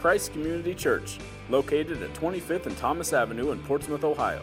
Christ Community Church, located at 25th and Thomas Avenue in Portsmouth, Ohio.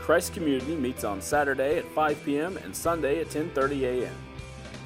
Christ Community meets on Saturday at 5 p.m. and Sunday at 10:30 a.m.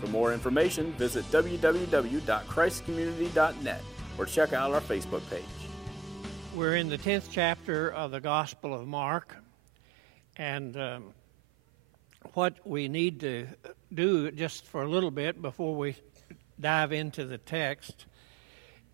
For more information, visit www.christcommunity.net or check out our Facebook page. We're in the 10th chapter of the Gospel of Mark, and um, what we need to do just for a little bit before we dive into the text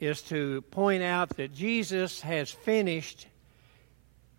is to point out that Jesus has finished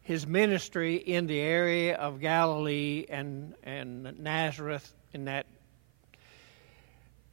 his ministry in the area of Galilee and, and Nazareth in that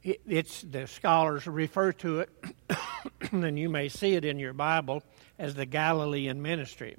it's the scholars refer to it and you may see it in your bible as the galilean ministry.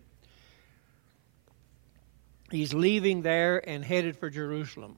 He's leaving there and headed for jerusalem.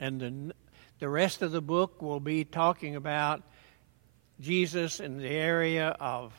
And the, the rest of the book will be talking about jesus in the area of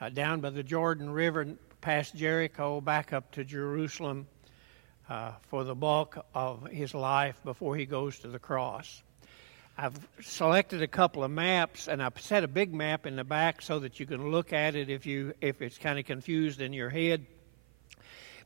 uh, down by the jordan river past Jericho back up to Jerusalem uh, for the bulk of his life before he goes to the cross. I've selected a couple of maps, and I've set a big map in the back so that you can look at it if you if it's kind of confused in your head.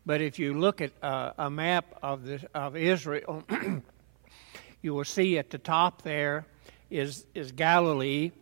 But if you look at uh, a map of the of Israel, you will see at the top there is is Galilee,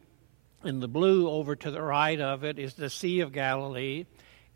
and the blue over to the right of it is the Sea of Galilee,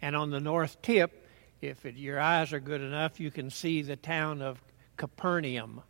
and on the north tip, if it, your eyes are good enough, you can see the town of Capernaum.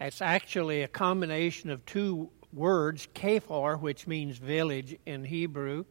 It's actually a combination of two words, Kephar, which means village in Hebrew,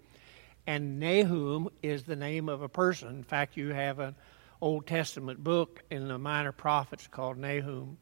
and Nahum is the name of a person. In fact, you have an Old Testament book in the Minor Prophets called Nahum.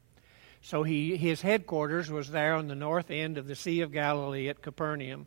So he, his headquarters was there on the north end of the Sea of Galilee at Capernaum.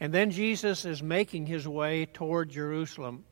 And then Jesus is making his way toward Jerusalem.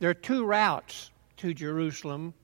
There are two routes to Jerusalem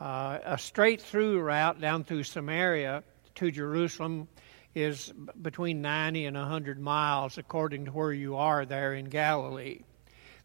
uh, a straight through route down through Samaria to Jerusalem is between 90 and 100 miles, according to where you are there in Galilee.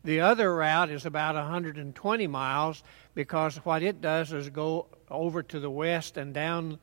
The other route is about 120 miles because what it does is go over to the west and down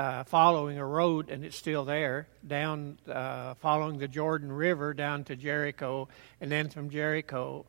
uh, following a road, and it's still there, down uh, following the Jordan River down to Jericho, and then from Jericho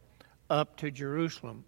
up to Jerusalem.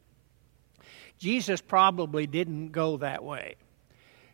Jesus probably didn't go that way.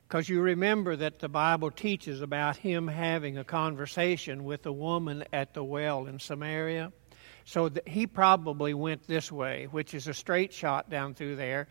Because you remember that the Bible teaches about him having a conversation with a woman at the well in Samaria. So he probably went this way, which is a straight shot down through there.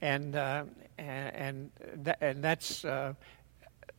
And, uh, and, and, and that's uh,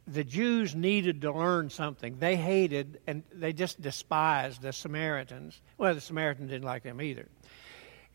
the Jews needed to learn something. They hated and they just despised the Samaritans. Well, the Samaritans didn't like them either.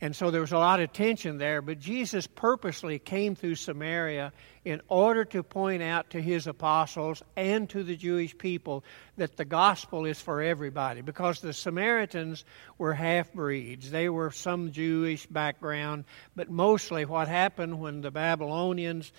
And so there was a lot of tension there, but Jesus purposely came through Samaria in order to point out to his apostles and to the Jewish people that the gospel is for everybody because the Samaritans were half breeds. They were some Jewish background, but mostly what happened when the Babylonians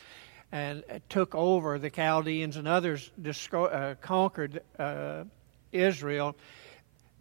and took over the Chaldeans and others uh, conquered uh, Israel,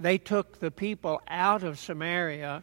they took the people out of Samaria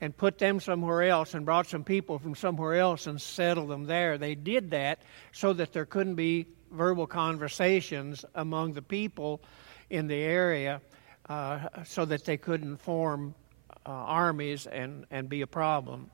and put them somewhere else and brought some people from somewhere else and settled them there. They did that so that there couldn't be verbal conversations among the people in the area uh, so that they couldn't form uh, armies and, and be a problem.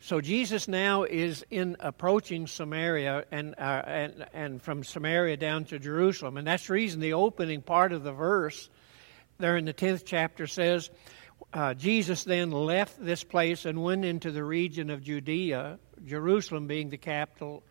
So Jesus now is in approaching Samaria and, uh, and, and from Samaria down to Jerusalem. And that's the reason the opening part of the verse there in the 10th chapter says, uh, Jesus then left this place and went into the region of Judea, Jerusalem being the capital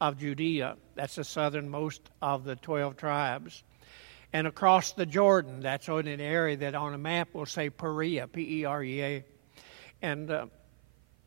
of Judea. That's the southernmost of the 12 tribes. And across the Jordan, that's in an area that on a map will say Perea, P E R E A. And uh,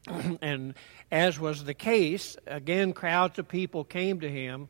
and as was the case, again, crowds of people came to him,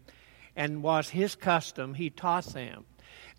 and was his custom, he taught them.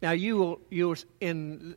Now, you will, you will, in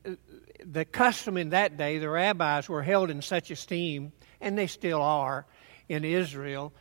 the custom in that day, the rabbis were held in such esteem, and they still are in Israel,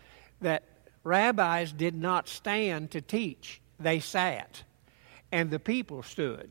that rabbis did not stand to teach, they sat, and the people stood.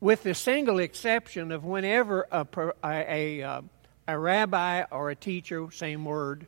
With the single exception of whenever a, a, a, uh, a rabbi or a teacher, same word,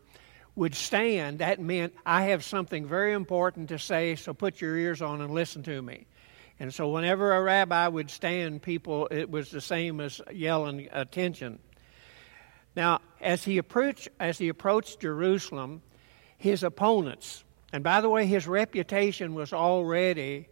would stand, that meant I have something very important to say, so put your ears on and listen to me. And so whenever a rabbi would stand, people, it was the same as yelling attention. Now, as he approached, as he approached Jerusalem, his opponents, and by the way, his reputation was already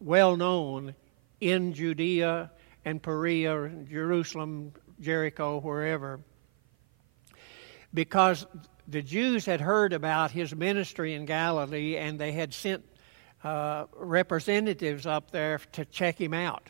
well known in Judea and Perea, Jerusalem, Jericho, wherever, because the Jews had heard about his ministry in Galilee and they had sent uh, representatives up there to check him out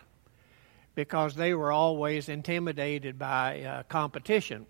because they were always intimidated by uh, competition.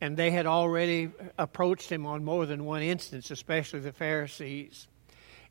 And they had already approached him on more than one instance, especially the Pharisees.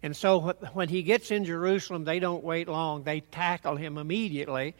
And so when he gets in Jerusalem, they don't wait long. They tackle him immediately.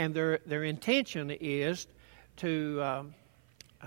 And their, their intention is to, um, uh,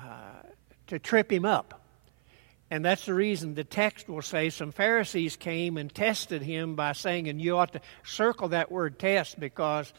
to trip him up. And that's the reason the text will say some Pharisees came and tested him by saying, and you ought to circle that word test because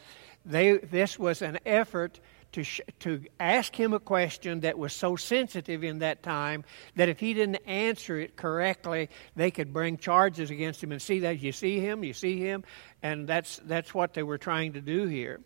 they, this was an effort to, sh- to ask him a question that was so sensitive in that time that if he didn't answer it correctly, they could bring charges against him and see that you see him, you see him, and that's that's what they were trying to do here.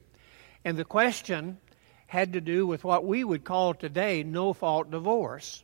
And the question had to do with what we would call today no fault divorce,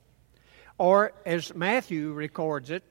or as Matthew records it.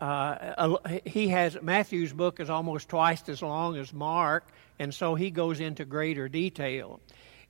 Uh, he has Matthew's book is almost twice as long as Mark, and so he goes into greater detail.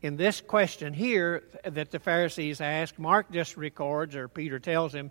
In this question here that the Pharisees ask, Mark just records, or Peter tells him,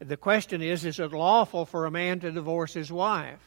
the question is Is it lawful for a man to divorce his wife?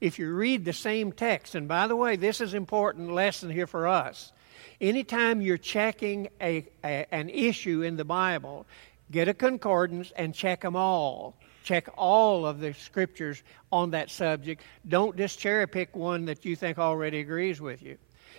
If you read the same text, and by the way, this is an important lesson here for us. Anytime you're checking a, a, an issue in the Bible, get a concordance and check them all. Check all of the scriptures on that subject. Don't just cherry pick one that you think already agrees with you.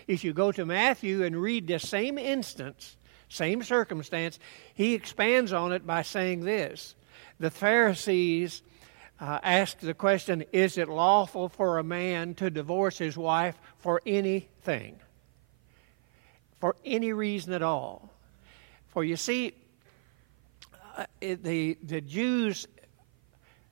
If you go to Matthew and read the same instance, same circumstance, he expands on it by saying this The Pharisees uh, asked the question Is it lawful for a man to divorce his wife for anything? For any reason at all. For you see, uh, the, the Jews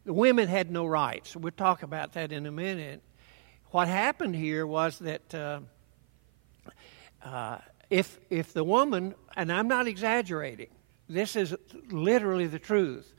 the women had no rights. We'll talk about that in a minute. What happened here was that uh, uh, if, if the woman, and I'm not exaggerating, this is literally the truth.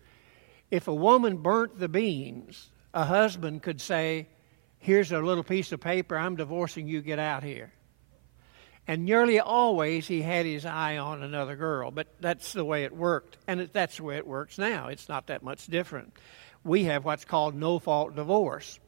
If a woman burnt the beans, a husband could say, Here's a little piece of paper, I'm divorcing you, get out here. And nearly always he had his eye on another girl, but that's the way it worked. And that's the way it works now. It's not that much different we have what's called no fault divorce.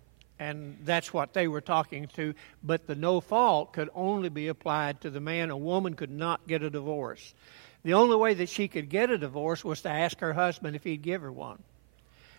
And that's what they were talking to. But the no fault could only be applied to the man. A woman could not get a divorce. The only way that she could get a divorce was to ask her husband if he'd give her one.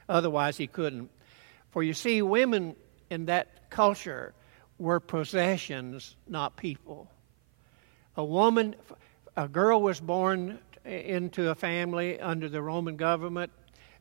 Otherwise, he couldn't. For you see, women in that culture were possessions, not people. A woman, a girl was born into a family under the Roman government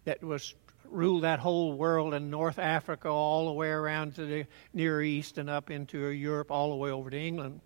that was ruled that whole world in North Africa, all the way around to the Near East and up into Europe, all the way over to England.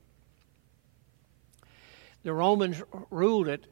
The Romans ruled it,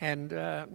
and, uh,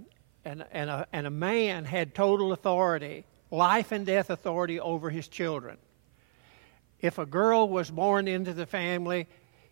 and, and, a, and a man had total authority, life and death authority over his children. If a girl was born into the family,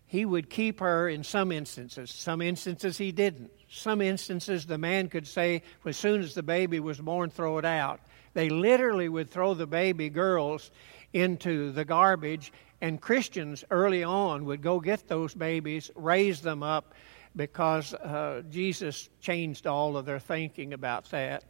he would keep her in some instances. Some instances he didn't. Some instances the man could say, as soon as the baby was born, throw it out. They literally would throw the baby girls into the garbage, and Christians early on would go get those babies, raise them up, because uh, Jesus changed all of their thinking about that.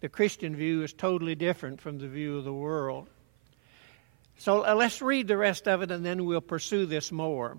The Christian view is totally different from the view of the world. So uh, let's read the rest of it and then we'll pursue this more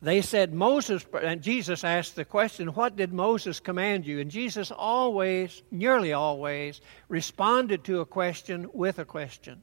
they said, Moses, and Jesus asked the question, What did Moses command you? And Jesus always, nearly always, responded to a question with a question.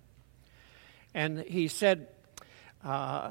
And he said, uh,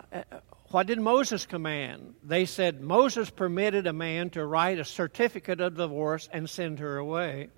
What did Moses command? They said, Moses permitted a man to write a certificate of divorce and send her away.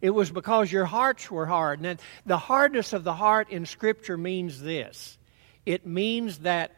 It was because your hearts were hard. And the hardness of the heart in Scripture means this it means that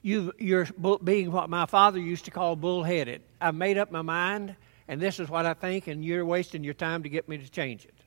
you, you're being what my father used to call bullheaded. I've made up my mind, and this is what I think, and you're wasting your time to get me to change it.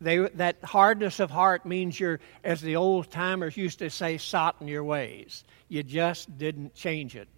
They, that hardness of heart means you're, as the old timers used to say, sot in your ways. You just didn't change it.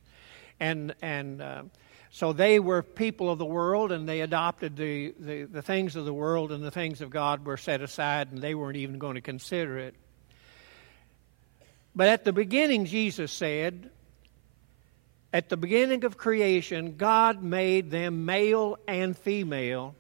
And, and uh, so they were people of the world, and they adopted the, the, the things of the world, and the things of God were set aside, and they weren't even going to consider it. But at the beginning, Jesus said, at the beginning of creation, God made them male and female.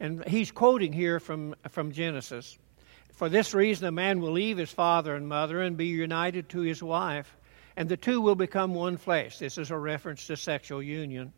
And he's quoting here from, from Genesis. For this reason, a man will leave his father and mother and be united to his wife, and the two will become one flesh. This is a reference to sexual union.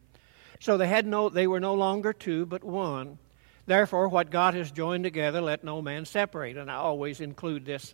So they had no they were no longer two but one. Therefore what God has joined together let no man separate. And I always include this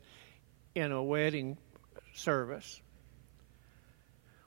in a wedding service.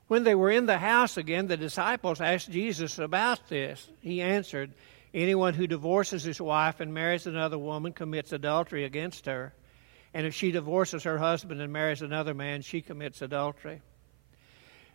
When they were in the house again, the disciples asked Jesus about this. He answered, Anyone who divorces his wife and marries another woman commits adultery against her. And if she divorces her husband and marries another man, she commits adultery.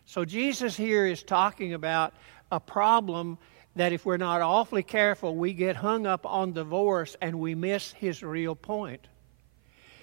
So Jesus here is talking about a problem that if we're not awfully careful, we get hung up on divorce and we miss his real point.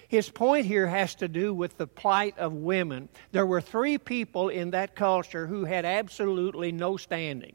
His point here has to do with the plight of women. There were three people in that culture who had absolutely no standing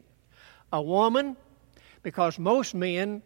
a woman, because most men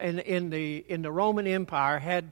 in, in, the, in the Roman Empire had.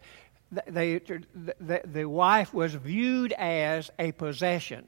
They, the, the wife was viewed as a possession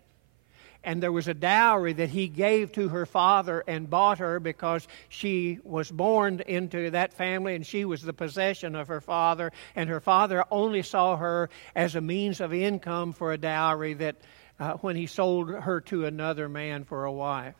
and there was a dowry that he gave to her father and bought her because she was born into that family and she was the possession of her father and her father only saw her as a means of income for a dowry that uh, when he sold her to another man for a wife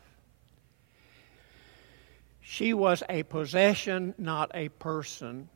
she was a possession not a person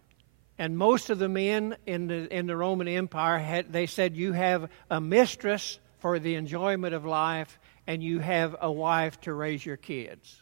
and most of the men in the in the Roman Empire had they said you have a mistress for the enjoyment of life, and you have a wife to raise your kids.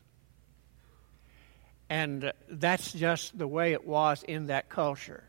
And that's just the way it was in that culture.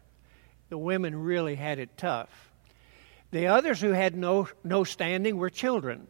The women really had it tough. The others who had no, no standing were children.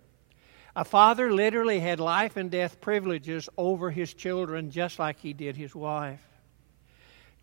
A father literally had life and death privileges over his children just like he did his wife.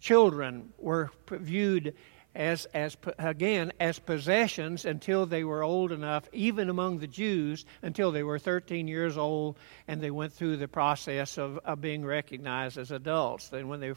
Children were viewed as, as again as possessions until they were old enough even among the jews until they were 13 years old and they went through the process of, of being recognized as adults then when they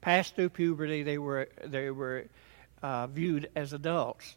passed through puberty they were they were uh, viewed as adults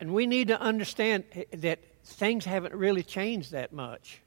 and we need to understand eh, that things haven't really changed that much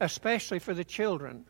especially for the children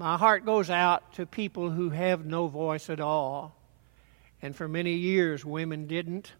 my heart goes out to people who have no voice at all. And for many years, women didn't,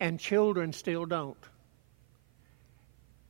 and children still don't.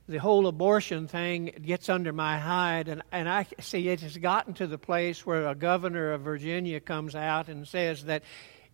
The whole abortion thing gets under my hide, and, and I see it has gotten to the place where a governor of Virginia comes out and says that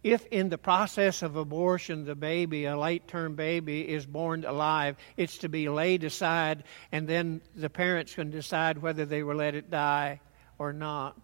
if in the process of abortion the baby, a late term baby, is born alive, it's to be laid aside, and then the parents can decide whether they will let it die or not.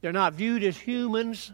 They're not viewed as humans.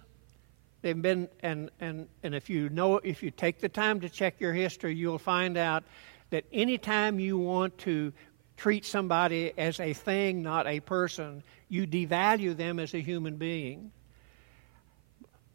They've been, and, and, and if you know, if you take the time to check your history, you'll find out that anytime you want to treat somebody as a thing, not a person, you devalue them as a human being.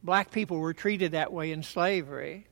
Black people were treated that way in slavery.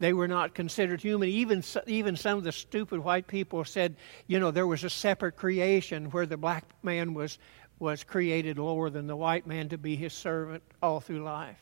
They were not considered human. Even, even some of the stupid white people said, you know, there was a separate creation where the black man was, was created lower than the white man to be his servant all through life.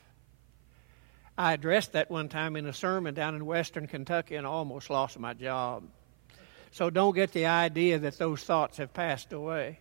I addressed that one time in a sermon down in western Kentucky and almost lost my job. So don't get the idea that those thoughts have passed away.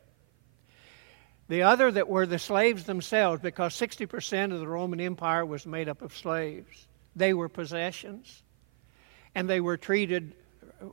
The other that were the slaves themselves, because 60% of the Roman Empire was made up of slaves. They were possessions and they were treated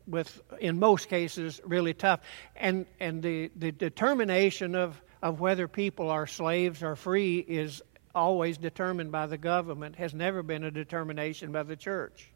with, in most cases, really tough. And, and the, the determination of, of whether people are slaves or free is always determined by the government, has never been a determination by the church.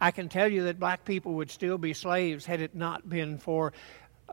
I can tell you that black people would still be slaves had it not been for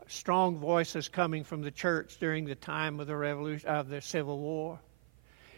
strong voices coming from the church during the time of the revolution of the Civil War.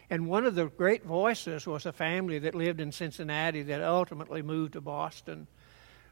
And one of the great voices was a family that lived in Cincinnati that ultimately moved to Boston,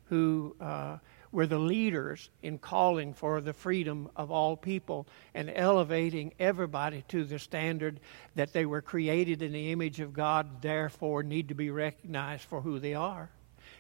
who uh, were the leaders in calling for the freedom of all people and elevating everybody to the standard that they were created in the image of God, therefore need to be recognized for who they are.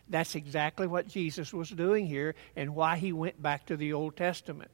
That's exactly what Jesus was doing here and why he went back to the Old Testament.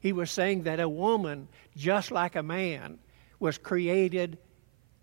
He was saying that a woman, just like a man, was created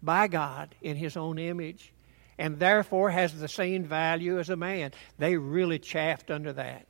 by God in his own image and therefore has the same value as a man. They really chaffed under that.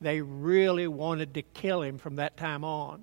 They really wanted to kill him from that time on.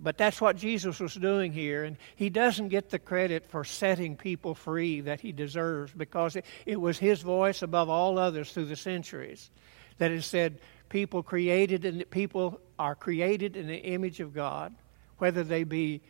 But that's what Jesus was doing here, and he doesn't get the credit for setting people free that he deserves because it, it was his voice above all others through the centuries that has said people created and people are created in the image of God, whether they be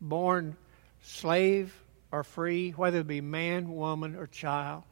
born slave or free, whether it be man, woman, or child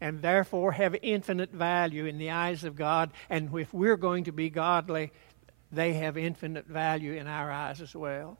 and therefore have infinite value in the eyes of God. And if we're going to be godly, they have infinite value in our eyes as well.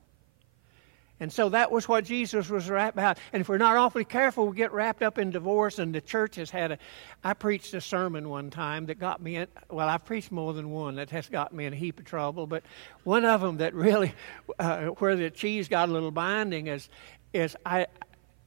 And so that was what Jesus was wrapped about. And if we're not awfully careful, we get wrapped up in divorce. And the church has had a. I preached a sermon one time that got me in. Well, I've preached more than one that has got me in a heap of trouble. But one of them that really, uh, where the cheese got a little binding is, is I,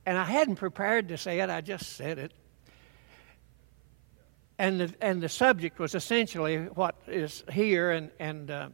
and I hadn't prepared to say it. I just said it and the, and the subject was essentially what is here, and, and uh,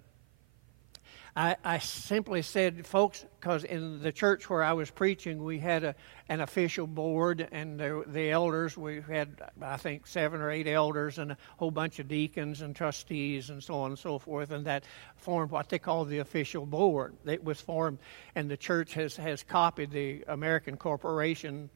I, I simply said, folks, because in the church where I was preaching, we had a, an official board, and the, the elders, we had, I think, seven or eight elders, and a whole bunch of deacons and trustees, and so on and so forth, and that formed what they call the official board. It was formed, and the church has, has copied the American Corporation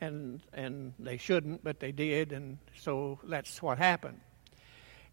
and and they shouldn't, but they did, and so that's what happened.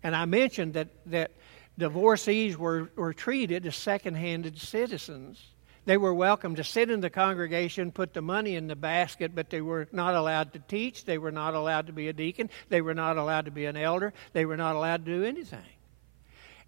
And I mentioned that that divorcees were, were treated as second-handed citizens. They were welcome to sit in the congregation, put the money in the basket, but they were not allowed to teach. They were not allowed to be a deacon. They were not allowed to be an elder. They were not allowed to do anything.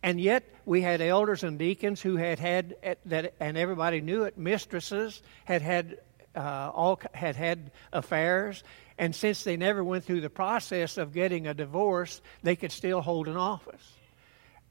And yet, we had elders and deacons who had had, that, and everybody knew it, mistresses had had uh, all had had affairs, and since they never went through the process of getting a divorce, they could still hold an office.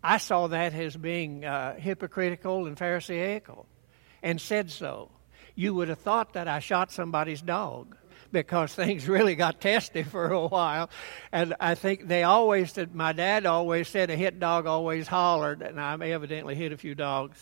I saw that as being uh, hypocritical and pharisaical, and said so. You would have thought that I shot somebody's dog because things really got testy for a while. And I think they always said, my dad always said, a hit dog always hollered, and I evidently hit a few dogs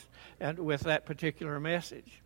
with that particular message.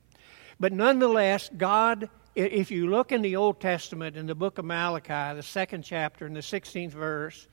But nonetheless, God, if you look in the Old Testament, in the book of Malachi, the second chapter, in the 16th verse,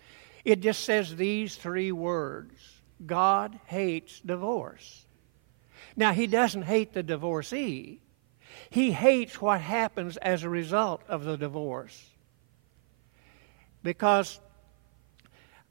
it just says these three words God hates divorce. Now, He doesn't hate the divorcee, He hates what happens as a result of the divorce. Because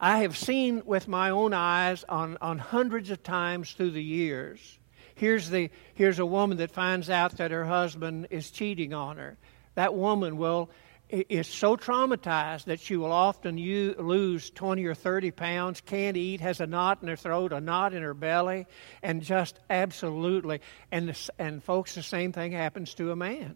I have seen with my own eyes on, on hundreds of times through the years Here's, the, here's a woman that finds out that her husband is cheating on her. That woman will is so traumatized that she will often u- lose 20 or 30 pounds, can't eat, has a knot in her throat, a knot in her belly, and just absolutely. And, and folks, the same thing happens to a man.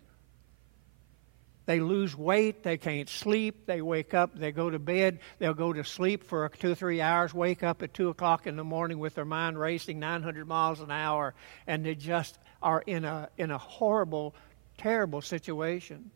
They lose weight, they can't sleep, they wake up, they go to bed, they'll go to sleep for two three hours, wake up at 2 o'clock in the morning with their mind racing 900 miles an hour, and they just are in a, in a horrible, terrible situation.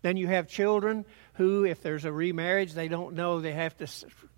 Then you have children who, if there's a remarriage, they don't know they have to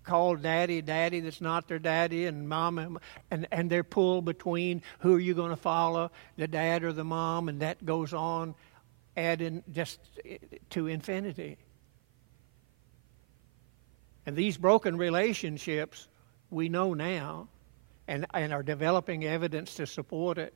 call daddy daddy that's not their daddy and mom and, and they're pulled between who are you going to follow the dad or the mom and that goes on add in just eh, to infinity. And these broken relationships, we know now, and, and are developing evidence to support it,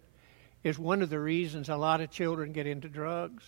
is one of the reasons a lot of children get into drugs.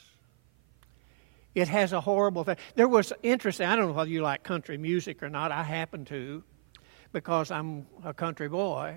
It has a horrible thing. There was interesting, I don't know whether you like country music or not. I happen to, because I'm a country boy.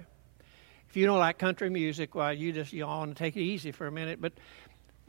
If you don't like country music, well, you just yawn and take it easy for a minute. But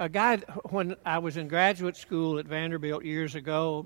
a guy, when I was in graduate school at Vanderbilt years ago,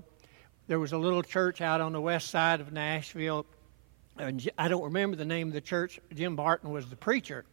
there was a little church out on the west side of Nashville. And I don't remember the name of the church. Jim Barton was the preacher.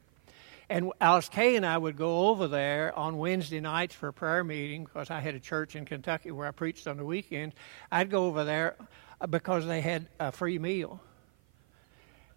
And Alice Kay and I would go over there on Wednesday nights for a prayer meeting because I had a church in Kentucky where I preached on the weekends. I'd go over there uh, because they had a free meal.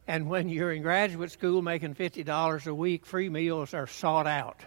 and when you're in graduate school making $50 a week, free meals are sought out.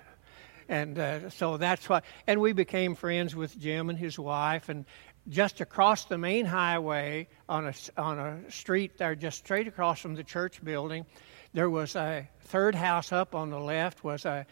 And uh, so that's why, and we became friends with Jim and his wife. And just across the main highway on a, on a street there, just straight across from the church building, there was a third house up on the left was a,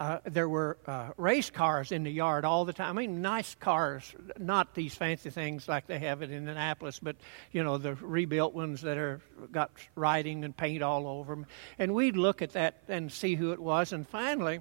uh, there were uh, race cars in the yard all the time. I mean, nice cars, not these fancy things like they have in Indianapolis, but you know the rebuilt ones that are got writing and paint all over them. And we'd look at that and see who it was. And finally,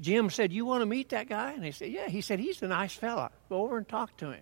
Jim said, "You want to meet that guy?" And he said, "Yeah." He said, "He's a nice fella. Go over and talk to him."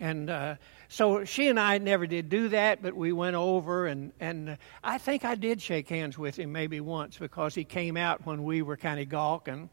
And uh, so she and I never did do that, but we went over, and, and I think I did shake hands with him maybe once because he came out when we were kind of gawking.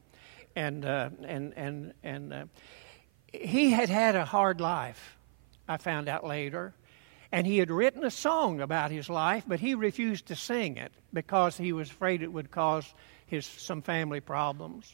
And, uh, and, and, and uh, he had had a hard life, I found out later. And he had written a song about his life, but he refused to sing it because he was afraid it would cause his, some family problems.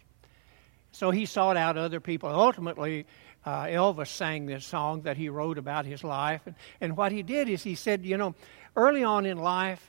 So he sought out other people. Ultimately, uh, Elvis sang this song that he wrote about his life. And, and what he did is he said, you know, early on in life,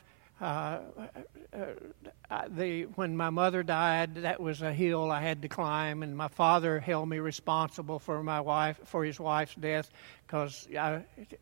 uh, uh, the, when my mother died, that was a hill I had to climb, and my father held me responsible for my wife for his wife's death because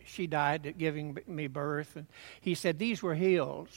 she died at giving me birth. And he said these were hills.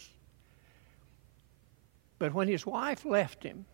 But when his wife left him,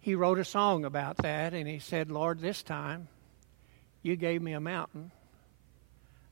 he wrote a song about that, and he said, Lord, this time you gave me a mountain,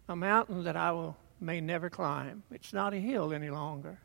a mountain that I will, may never climb. It's not a hill any longer.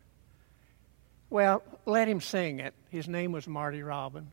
Well, let him sing it. His name was Marty Robbins.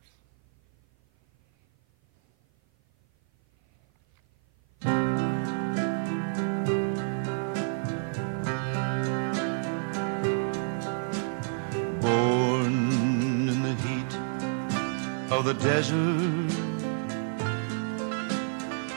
The desert.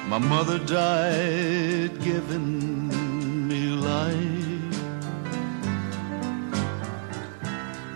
My mother died giving me life.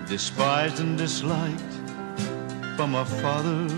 Despised and disliked by my father.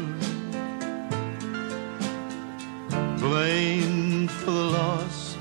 Blamed for the loss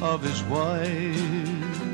of his wife.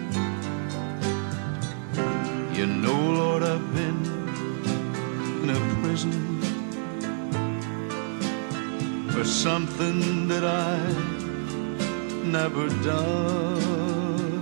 Something that I've never done.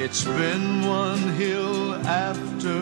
It's been one hill after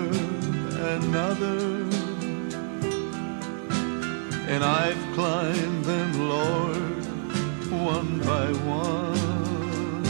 another, and I've climbed them, Lord, one by one.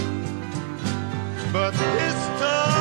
But this time.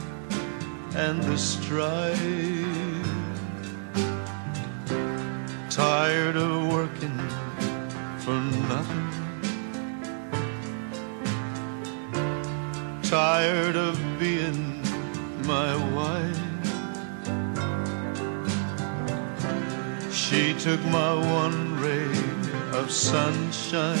And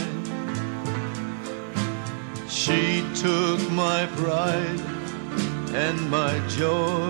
pride and my gave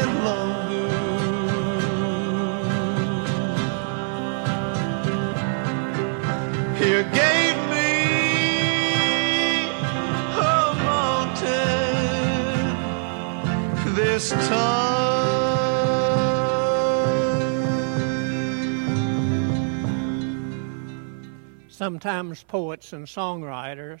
Sometimes poets and songwriters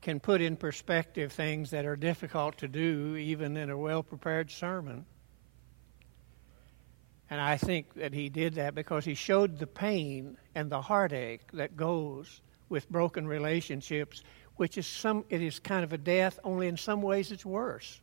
can put in perspective things that are difficult to do even in a well prepared sermon. And I think that he did that because he showed the pain and the heartache that goes with broken relationships, which is some it is kind of a death, only in some ways it's worse.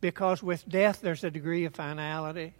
Because with death there's a degree of finality.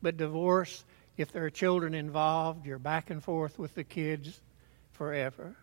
But divorce, if there are children involved, you're back and forth with the kids forever.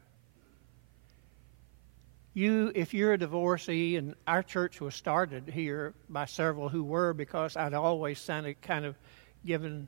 You if you're a divorcee and our church was started here by several who were because i'd always kind of given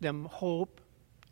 them hope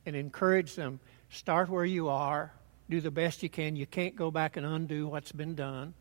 and encouraged them start where you are do the best you can. You can't go back and undo what's been done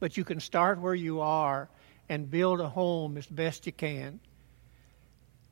but you can start where you are and build a home as best you can.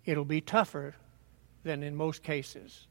It'll be tougher than in most cases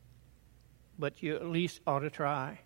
but you at least ought to try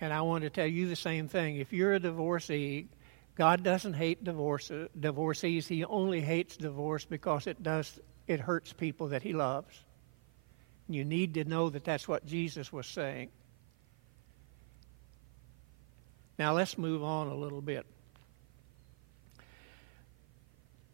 and I want to tell you the same thing. If you're a divorcee, God doesn't hate divorce, divorcees. He only hates divorce because it does it hurts people that he loves. You need to know that that's what Jesus was saying. Now let's move on a little bit.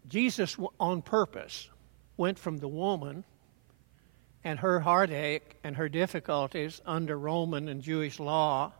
Jesus, on purpose, went from the woman and her heartache and her difficulties under Roman and Jewish law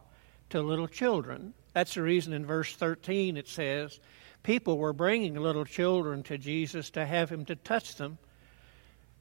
to little children. That's the reason in verse 13 it says, People were bringing little children to Jesus to have him to touch them,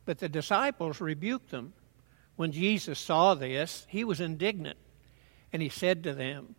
but the disciples rebuked them. When Jesus saw this, he was indignant, and he said to them,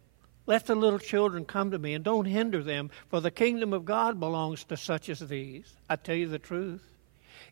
Let the little children come to me, and don't hinder them, for the kingdom of God belongs to such as these. I tell you the truth.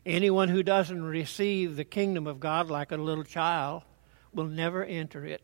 Anyone who doesn't receive the kingdom of God like a little child will never enter it.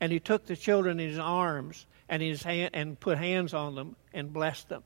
And he took the children in his arms and, his hand, and put hands on them and blessed them.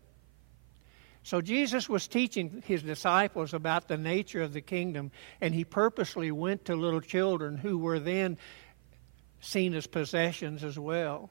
So Jesus was teaching his disciples about the nature of the kingdom, and he purposely went to little children who were then seen as possessions as well.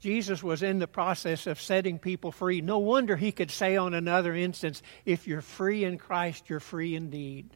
Jesus was in the process of setting people free. No wonder he could say on another instance, if you're free in Christ, you're free indeed.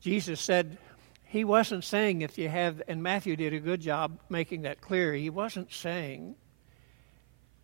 Jesus said he wasn't saying if you have, and Matthew did a good job making that clear, he wasn't saying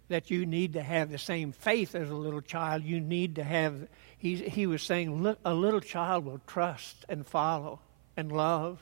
that you need to have the same faith as a little child. You need to have, he, he was saying, look, a little child will trust and follow and love.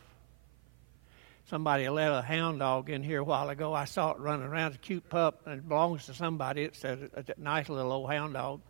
Somebody let a hound dog in here a while ago. I saw it running around. It's a cute pup, and it belongs to somebody. It's a, a nice little old hound dog.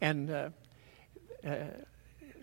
And uh, uh,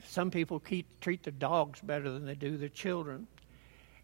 some people keep, treat the dogs better than they do their children.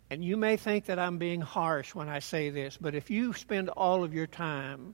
And you may think that I'm being harsh when I say this, but if you spend all of your time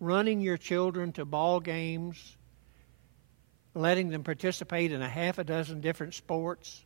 running your children to ball games, letting them participate in a half a dozen different sports,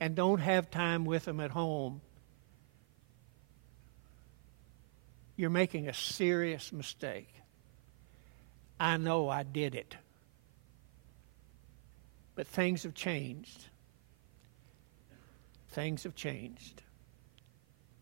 and don't have time with them at home, you're making a serious mistake. I know I did it. But things have changed. Things have changed.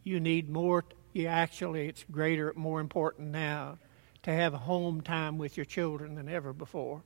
You need more, you actually, it's greater, more important now to have home time with your children than ever before.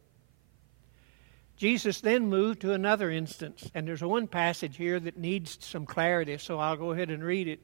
Jesus then moved to another instance, and there's one passage here that needs some clarity, so I'll go ahead and read it.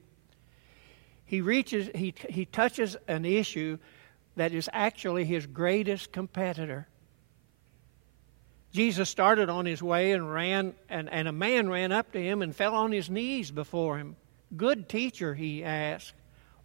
He reaches, he, he touches an issue that is actually his greatest competitor. Jesus started on his way and ran, and, and a man ran up to him and fell on his knees before him. Good teacher, he asked,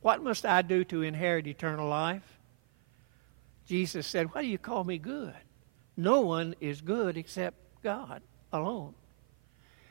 what must I do to inherit eternal life? Jesus said, Why do you call me good? No one is good except God alone.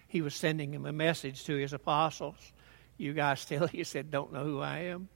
He was sending him a message to his apostles. You guys still, he said, don't know who I am.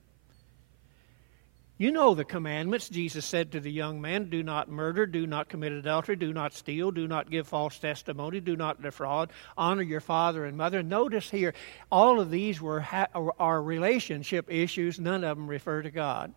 You know the commandments. Jesus said to the young man do not murder, do not commit adultery, do not steal, do not give false testimony, do not defraud, honor your father and mother. Notice here, all of these were ha- are relationship issues, none of them refer to God.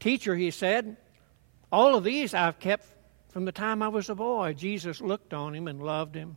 Teacher, he said, all of these I've kept from the time I was a boy. Jesus looked on him and loved him.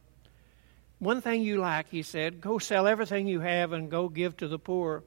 One thing you lack, he said, go sell everything you have and go give to the poor,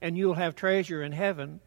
and you'll have treasure in heaven.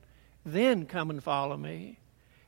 Then come and follow me.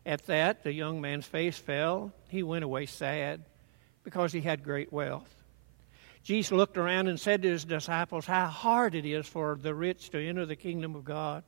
At that, the young man's face fell. He went away sad because he had great wealth. Jesus looked around and said to his disciples, How hard it is for the rich to enter the kingdom of God.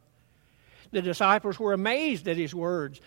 The disciples were amazed at his words.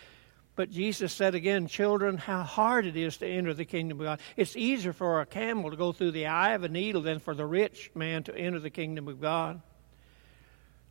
But Jesus said again, Children, how hard it is to enter the kingdom of God. It's easier for a camel to go through the eye of a needle than for the rich man to enter the kingdom of God.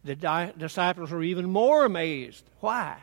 The di- disciples were even more amazed. Why?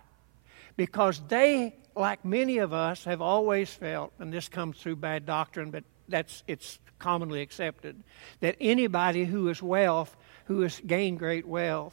Because they, like many of us, have always felt, and this comes through bad doctrine, but that's it's commonly accepted, that anybody who is wealth, who has gained great wealth,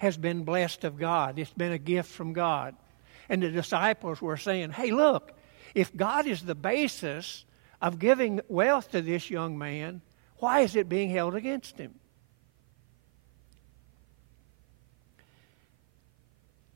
has been blessed of God. It's been a gift from God. And the disciples were saying, hey, look, if God is the basis of giving wealth to this young man, why is it being held against him?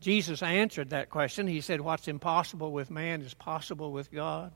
Jesus answered that question. He said, What's impossible with man is possible with God.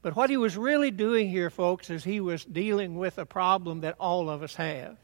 But what he was really doing here, folks, is he was dealing with a problem that all of us have.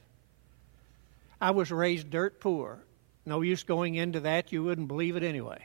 I was raised dirt poor. No use going into that. You wouldn't believe it anyway.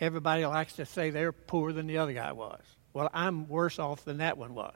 Everybody likes to say they're poorer than the other guy was. Well, I'm worse off than that one was.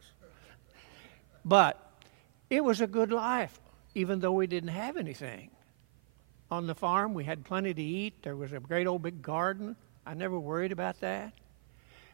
But it was a good life, even though we didn't have anything. On the farm, we had plenty to eat. There was a great old big garden. I never worried about that.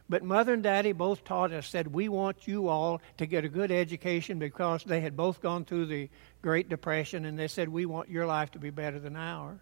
But mother and daddy both taught us, said, we want you all to get a good education because they had both gone through the Great Depression, and they said, we want your life to be better than ours.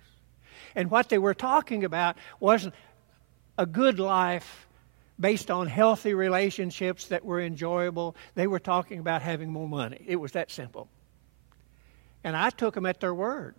And what they were talking about wasn't a good life based on healthy relationships that were enjoyable. They were talking about having more money. It was that simple. And I took them at their word.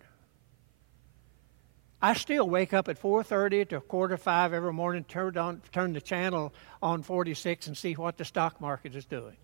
I still wake up at 4:30 to quarter five every morning, turn on turn the channel on 46 and see what the stock market is doing.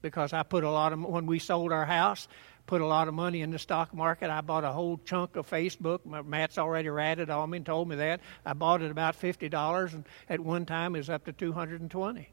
Because I put a lot of when we sold our house, put a lot of money in the stock market. I bought a whole chunk of Facebook. Matt's already ratted on me and told me that. I bought it about fifty dollars, and at one time it was up to two hundred and twenty.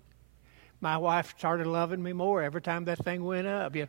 My wife started loving me more every time that thing went up. You,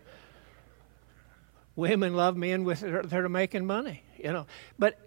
women love men with that are making money, you know. But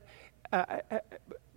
uh,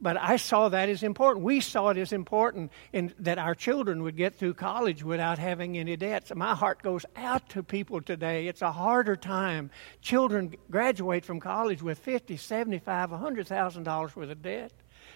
but I saw that as important. We saw it as important in that our children would get through college without having any debts. My heart goes out to people today. It's a harder time. Children graduate from college with fifty, seventy-five, a hundred thousand dollars worth of debt.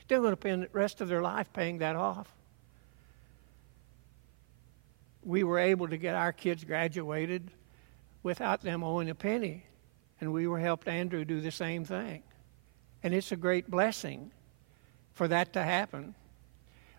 They're going to spend the rest of their life paying that off. We were able to get our kids graduated without them owing a penny, and we were helped Andrew do the same thing. And it's a great blessing for that to happen.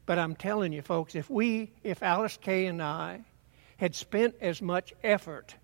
But I'm telling you, folks, if we, if Alice Kay and I had spent as much effort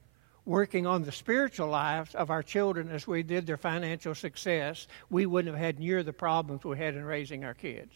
working on the spiritual lives of our children as we did their financial success, we wouldn't have had near the problems we had in raising our kids.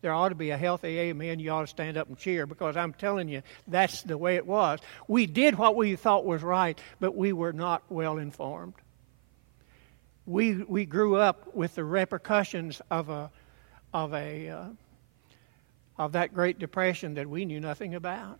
There ought to be a healthy amen. You ought to stand up and cheer because I'm telling you, that's the way it was. We did what we thought was right, but we were not well informed we, we grew up with the repercussions of a, of a, uh, of that Great Depression that we knew nothing about.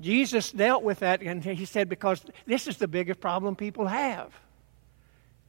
Jesus dealt with that, and he said, because this is the biggest problem people have.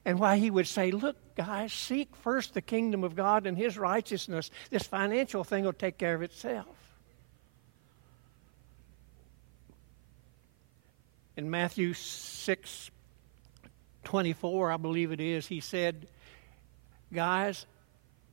And why he would say, Look, guys, seek first the kingdom of God and his righteousness. This financial thing will take care of itself. In Matthew 6, 24, I believe it is, he said, Guys,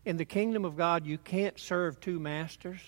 in the kingdom of God, you can't serve two masters.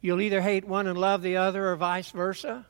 You'll either hate one and love the other, or vice versa.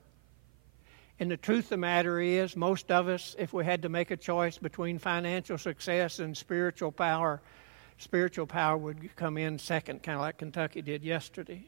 And the truth of the matter is, most of us, if we had to make a choice between financial success and spiritual power, spiritual power would come in second, kind of like Kentucky did yesterday.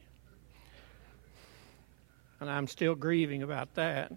And I'm still grieving about that.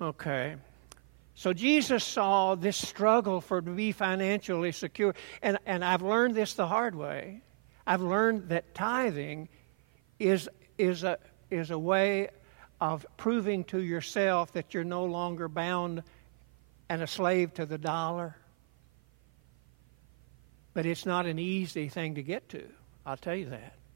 Okay. So Jesus saw this struggle for to be financially secure. And, and I've learned this the hard way. I've learned that tithing is, is, a, is a way of proving to yourself that you're no longer bound and a slave to the dollar. But it's not an easy thing to get to. I'll tell you that.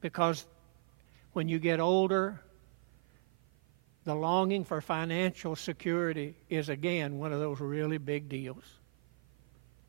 Because when you get older, the longing for financial security is again one of those really big deals.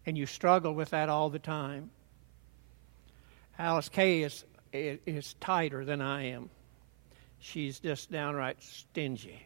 And you struggle with that all the time. Alice Kay is, is tighter than I am. She's just downright stingy.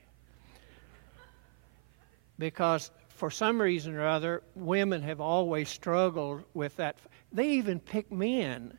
Because for some reason or other, women have always struggled with that. They even pick men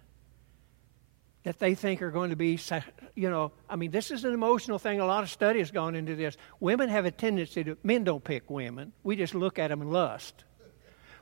that they think are going to be, you know, I mean, this is an emotional thing. A lot of study has gone into this. Women have a tendency to, men don't pick women. We just look at them and lust.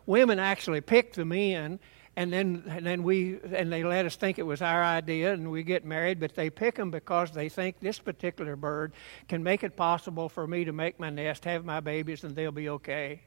Women actually pick the men, and then, and then we, and they let us think it was our idea, and we get married, but they pick them because they think this particular bird can make it possible for me to make my nest, have my babies, and they'll be okay.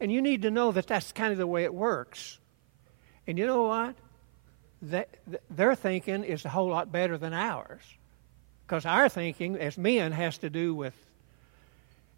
And you need to know that that's kind of the way it works. And you know what? That their thinking is a whole lot better than ours. Because our thinking as men has to do with,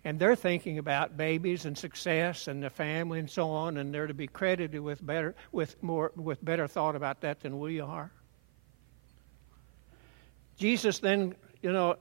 and they're thinking about babies and success and the family and so on, and they're to be credited with better, with more, with better thought about that than we are. Jesus then, you know,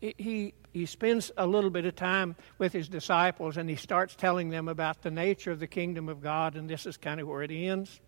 he he spends a little bit of time with his disciples and he starts telling them about the nature of the kingdom of God, and this is kind of where it ends.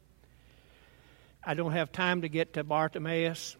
I don't have time to get to Bartimaeus.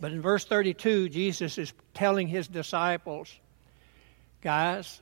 But in verse 32, Jesus is telling his disciples, guys,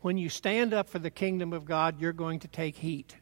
when you stand up for the kingdom of God, you're going to take heat.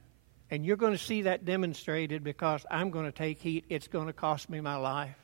And you're going to see that demonstrated because I'm going to take heat. It's going to cost me my life.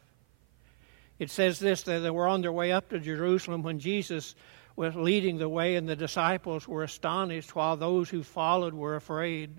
It says this that they were on their way up to Jerusalem when Jesus was leading the way, and the disciples were astonished, while those who followed were afraid.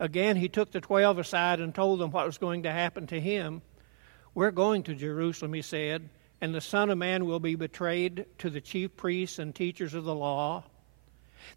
Again, he took the twelve aside and told them what was going to happen to him. We're going to Jerusalem, he said, and the Son of Man will be betrayed to the chief priests and teachers of the law.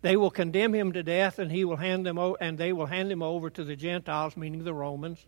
They will condemn him to death, and he will hand them o- and they will hand him over to the Gentiles, meaning the Romans,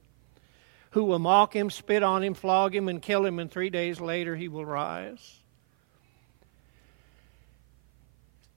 who will mock him, spit on him, flog him, and kill him. And three days later, he will rise.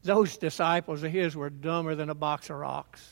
Those disciples of his were dumber than a box of rocks.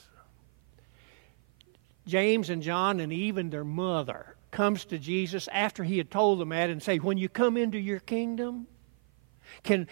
James and John and even their mother comes to Jesus after he had told them that and say, When you come into your kingdom, can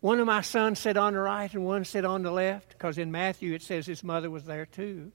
one of my sons sit on the right and one sit on the left? Because in Matthew it says his mother was there too.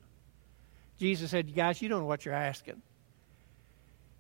Jesus said, Guys, you don't know what you're asking.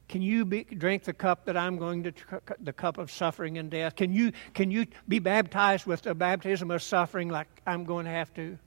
Can you be, drink the cup that I'm going to, the cup of suffering and death? Can you, can you be baptized with the baptism of suffering like I'm going to have to?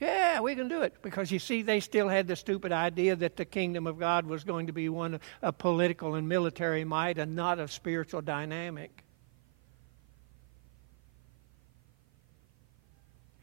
Yeah, we can do it. Because you see, they still had the stupid idea that the kingdom of God was going to be one of political and military might and not of spiritual dynamic.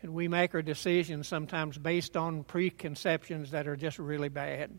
And we make our decisions sometimes based on preconceptions that are just really bad.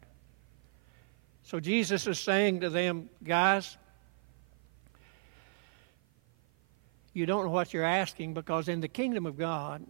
So Jesus is saying to them, guys, you don't know what you're asking because in the kingdom of God,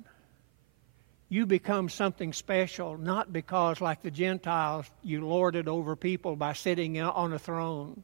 you become something special, not because, like the Gentiles, you lorded over people by sitting on a throne.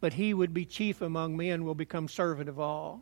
But he would be chief among men, will become servant of all.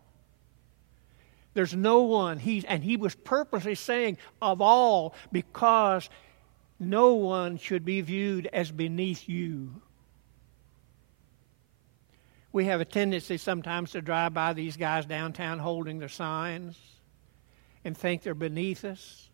There's no one, he, and he was purposely saying of all, because no one should be viewed as beneath you. We have a tendency sometimes to drive by these guys downtown holding their signs and think they're beneath us.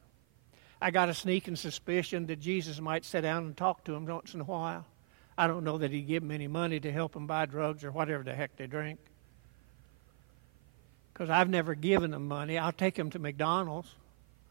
I got a sneaking suspicion that Jesus might sit down and talk to them once in a while. I don't know that he'd give them any money to help them buy drugs or whatever the heck they drink. Because I've never given them money. I'll take them to McDonald's.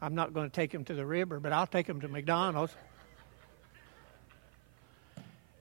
I'm not going to take them to the river, but I'll take them to McDonald's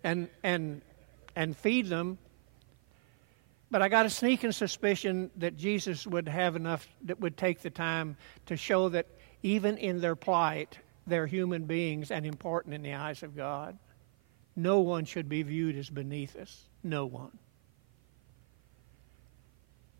and and and feed them but I got a sneaking suspicion that Jesus would have enough that would take the time to show that even in their plight, they're human beings and important in the eyes of God. No one should be viewed as beneath us. No one.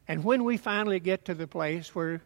And when we finally get to the place where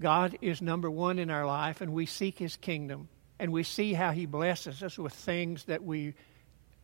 God is number one in our life and we seek His kingdom and we see how He blesses us with things that we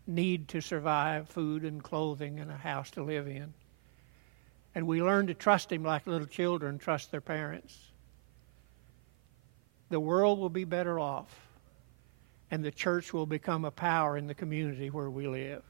need to survive food and clothing and a house to live in. And we learn to trust Him like little children trust their parents. The world will be better off. and the church will become a power in the community where we live.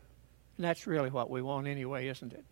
And that's really what we want anyway, isn't it?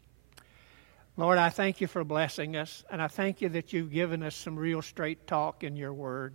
Lord, I thank you for blessing us, and I thank you that you've given us some real straight talk in your word.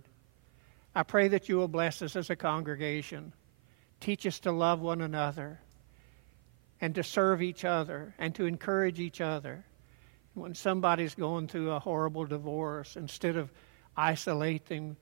I pray that you will bless us as a congregation. Teach us to love one another and to serve each other and to encourage each other. When somebody's going through a horrible divorce, instead of isolate them,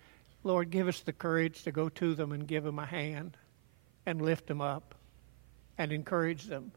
Lord, give us the courage to go to them and give them a hand and lift them up and encourage them.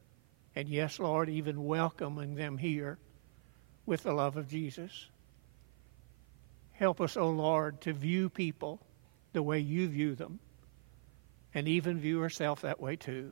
And yes, Lord, even welcoming them here with the love of Jesus. Help us, O oh Lord, to view people the way you view them and even view herself that way too.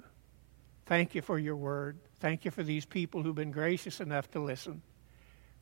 Thank you for your word. Thank you for these people who've been gracious enough to listen.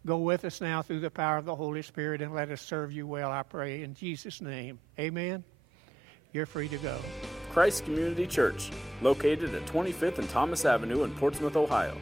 Go with us now through the power of the Holy Spirit and let us serve you well, I pray. In Jesus' name, amen. You're free to go. Christ Community Church, located at 25th and Thomas Avenue in Portsmouth, Ohio.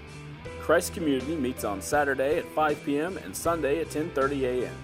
Christ Community meets on Saturday at 5 p.m. and Sunday at 10:30 a.m.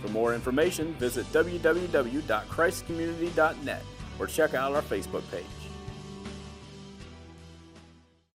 For more information, visit www.christcommunity.net or check out our Facebook page.